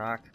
Knocked.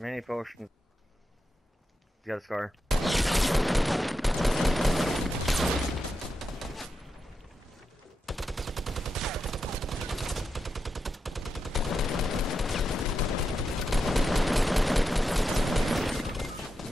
Many potions. You got a scar.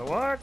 What?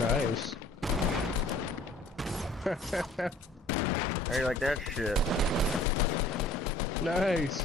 Nice. How you like that shit? nice.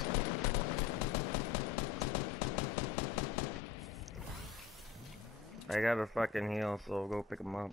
I got a fucking heal, so go pick him up.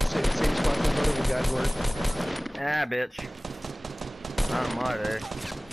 Same, same spot brother were. Ah, bitch. Not my day.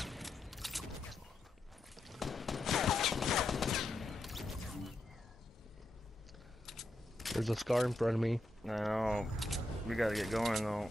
There's a scar in front of me. I know. We gotta get going though.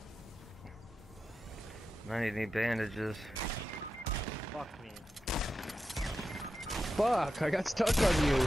I need any bandages. Fuck me. Fuck, I got stuck on you.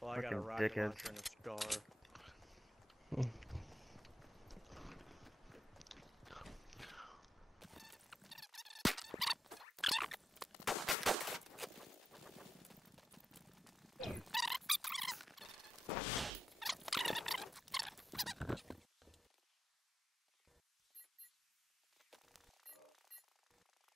Well, I got a Fucking rocket dickheads. launcher and a scar.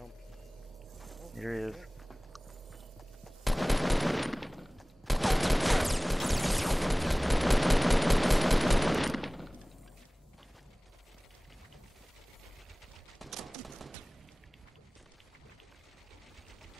Oh. Here he is.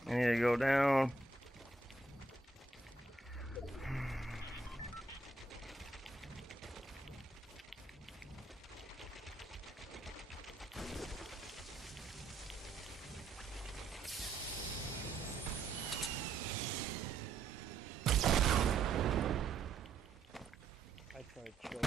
I need to go down. I tried choking.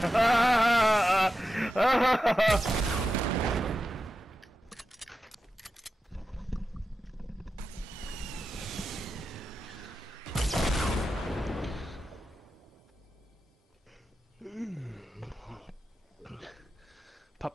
Tried to, Pop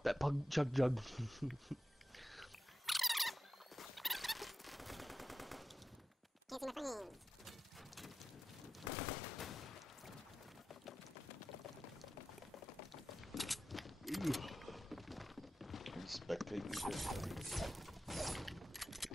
that pug chug jug. Can't see my friends. Spectating shit.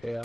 yeah.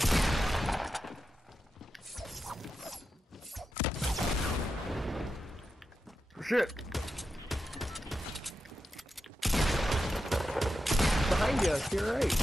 Shit! Behind you, you're right.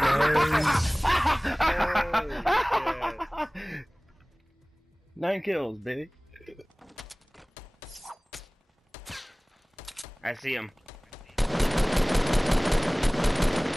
Nice. oh. Nine kills, baby. I see him.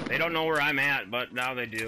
They don't know where I'm at, but now they do.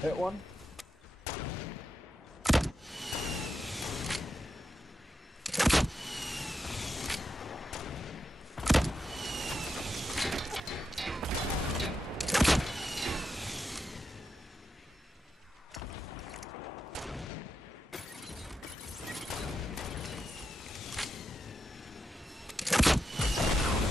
Hit one.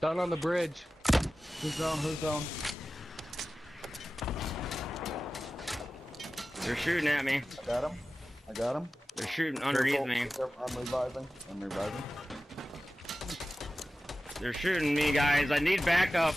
Down on the bridge. Who's down? Who's down? They're shooting at me. I got him. I got him. They're shooting underneath Careful, me. careful, I'm reviving. I'm reviving. They're shooting me, guys. I need backup.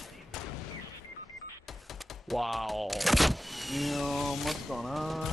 Wow. Damn, what's going on?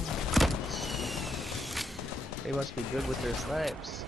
They must be good with their snipes.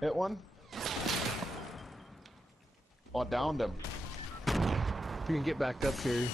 Hit one. Oh, downed him. If you can get back up here.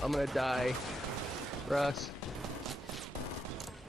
I'm gonna die. Russ.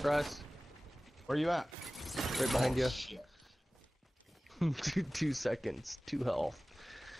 Russ. Where you at? Right behind Oh, you. shit. two, two seconds. Two health.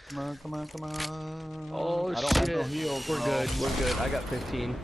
Come on, come on, come on. Oh I don't shit. have no heals. We're no. good. We're good. I got 15.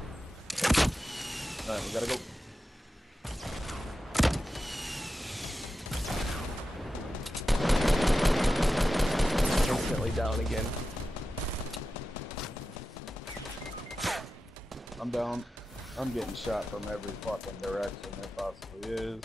Alright, we gotta go. I'm. I'm getting shot from every fucking direction there possibly is.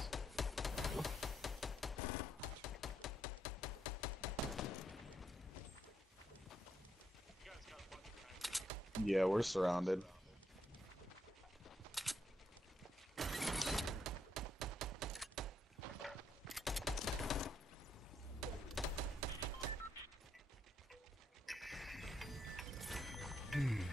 Yeah, we're surrounded.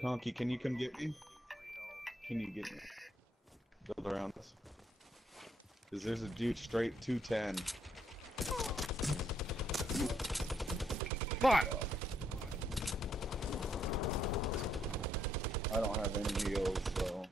Conky, can you come get me? Can you get me? Build around us. Cause there's a dude straight 210. Fuck! I don't have any heals, so.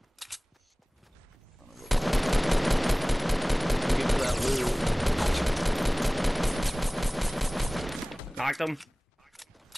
Get to that loot. Knocked him.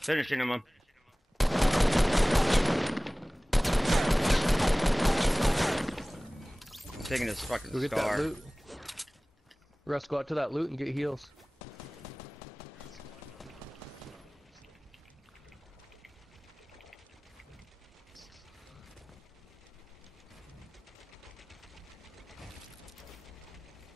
Finishing him. I'm taking this fucking Go get scar. that loot. Russ, go out to that loot and get heals.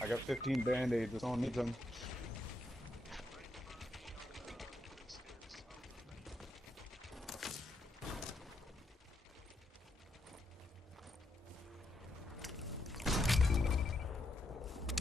I got 15 band-aids, if someone needs them.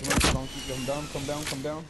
Come on, Donkey, come down, come down, come down.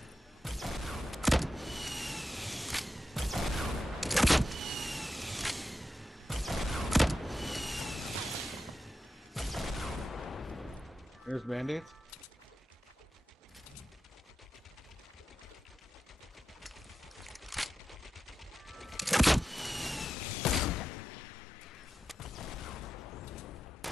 Here's band-aids.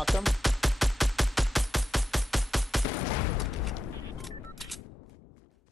Knocked him.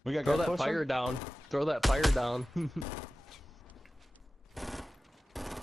We got Throw that pushing. fire down. Throw that fire down.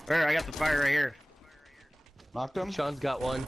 Where? I got the fire right here. Knocked him. Sean's got one.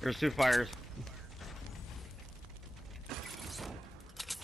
There's two fires.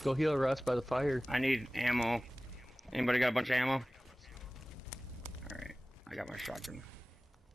Go heal Russ by the fire. I need ammo. Anybody got a bunch of ammo? Alright. I got my shotgun.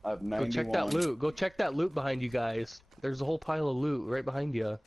I have Go check that loot. Go check that loot behind you guys. There's a whole pile of loot right behind you.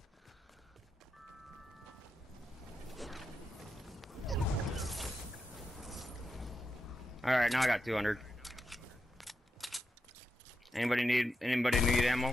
Alright, now I got 200. Anybody need anybody need ammo?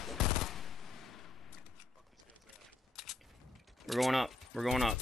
We're going up. We're going up.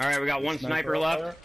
Alright, we got one sniper, up left.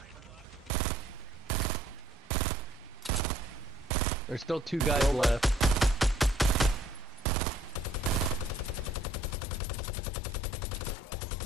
There's still two guys left.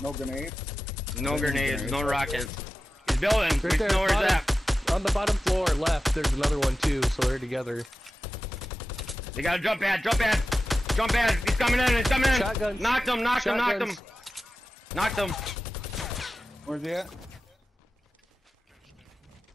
No grenade. No Any grenades, grenades? no rockets. He's building. Right we there, know where he's at. On the bottom floor left, there's another one too, so they're together. They got a jump pad, jump pad, jump pad. He's coming in, he's coming in. Shotguns. Knocked him, knocked him, knocked him. Shotguns. Knocked him. Where's he at?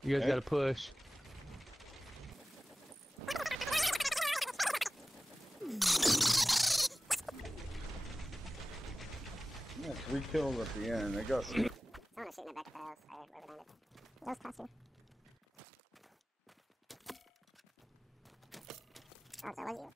You guys hey. gotta push. Yeah, three kills at the end. They got some. Oh, that was you.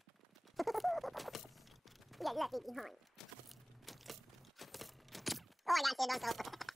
yeah, you left me behind. Oh, I got you, don't go.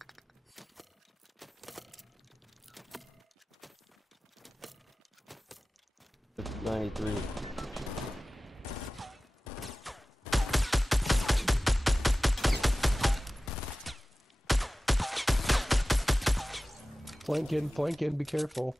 Flanking, flanking, be careful.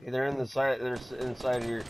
Okay, they're in the side, they're inside here.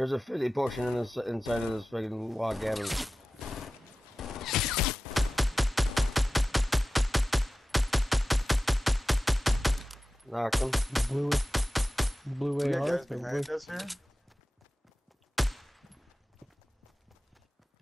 There's a 50 potion in this inside of this fucking log cabin. Knocked him. Blue, blue We got AR. guys probably. behind us here.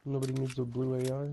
Nobody needs a blue AR.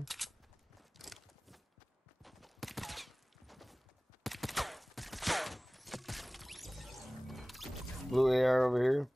Blue AR over here.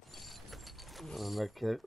Oh, med kit.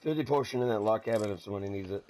50 potion in that lock cabin if somebody needs it.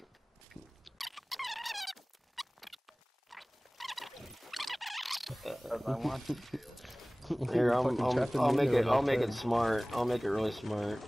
Here, I'll, I'll, I'll make it. I'll make it smart. I'll make it really smart.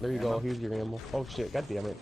There you go, here's your ammo. Oh shit, god damn it.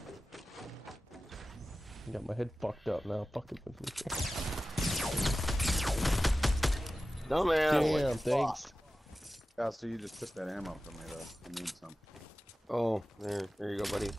I got my head fucked up now, fucking with me. Dumbass. Damn, thanks. Yeah, so you just took that ammo from me though. I need some. Oh, there, there you go, buddy. You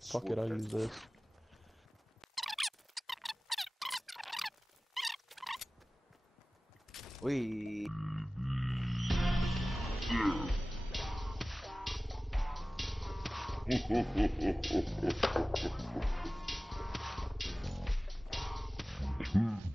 Fuck it, I'll use this. We.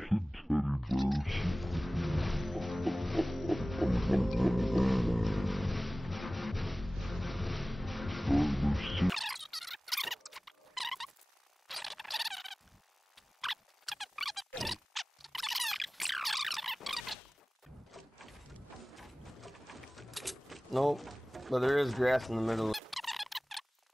Nope. But there is grass in the middle.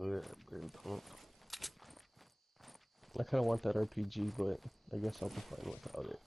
Oh, yeah, green pump. I kinda want that RPG, but I guess I'll be fine without it.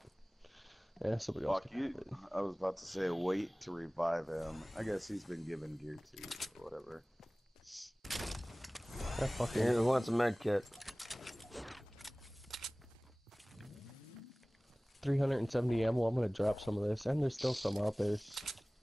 Yeah, somebody else Fuck can you. I was about to say wait to revive him. I guess he's been given gear to or whatever. Yeah, fuck Here, it. who wants a med kit? 370 ammo, I'm gonna drop some of this, and there's still some out there.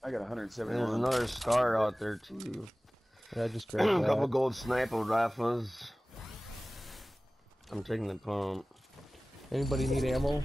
I got 170. There's another star out there too. Yeah, I just a couple that. gold sniper rifles. I'm taking the pump. Anybody need ammo?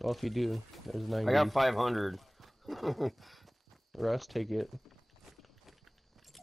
Well, if you do, there's 90. I got 500. Russ, take it.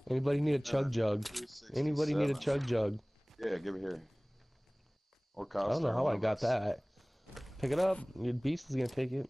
Anybody need a chug uh, jug? Anybody need a chug jug? Yeah, give it here. Or I don't know how I got that. Pick it up. Your beast is gonna take it.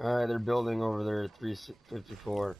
Alright, they're building over there at 354.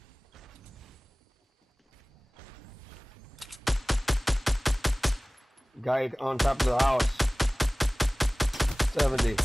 Guy on top of the house. 70.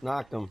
Knocked him.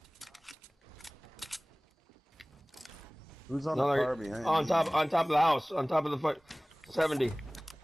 Who's on another, the car behind On you? top, on top of the house. On top of the foot. 70.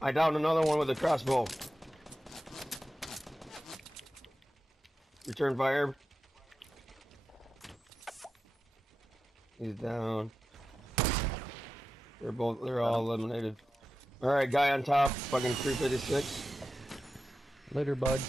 I downed another one with a crossbow. Return fire. He's down. They're both. They're all eliminated. All right, guy on top. Fucking 356. Later, bud.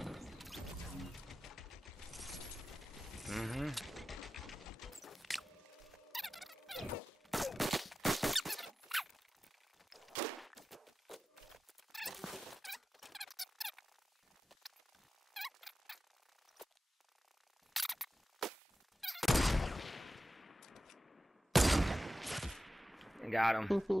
Got him. Mm-hmm.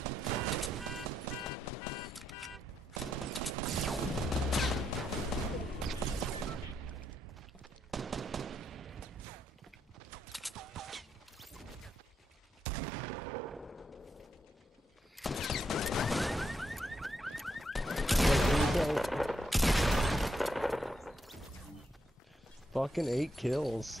Fucking eight kills.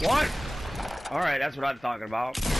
What? Alright, that's what I'm talking about.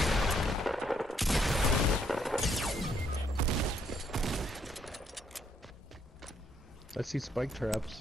I see spike traps.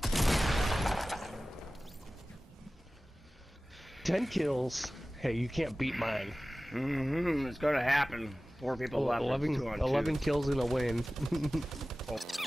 Ten kills. Hey, you can't beat mine. Mm-hmm. It's gonna happen. Four people left. 11, two on 11 two. kills in a win.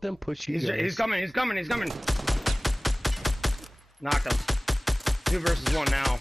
Let them push you He's, he's coming, he's coming, he's coming. Knocked him. Two versus one now.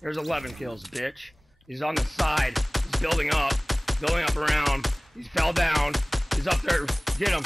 There's 11 kills, bitch. He's on the side. He's building up. Building up around. He's fell down. He's up there. Get him.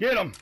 Get him.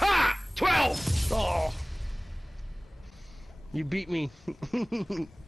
Ha! 12! Oh! You beat me.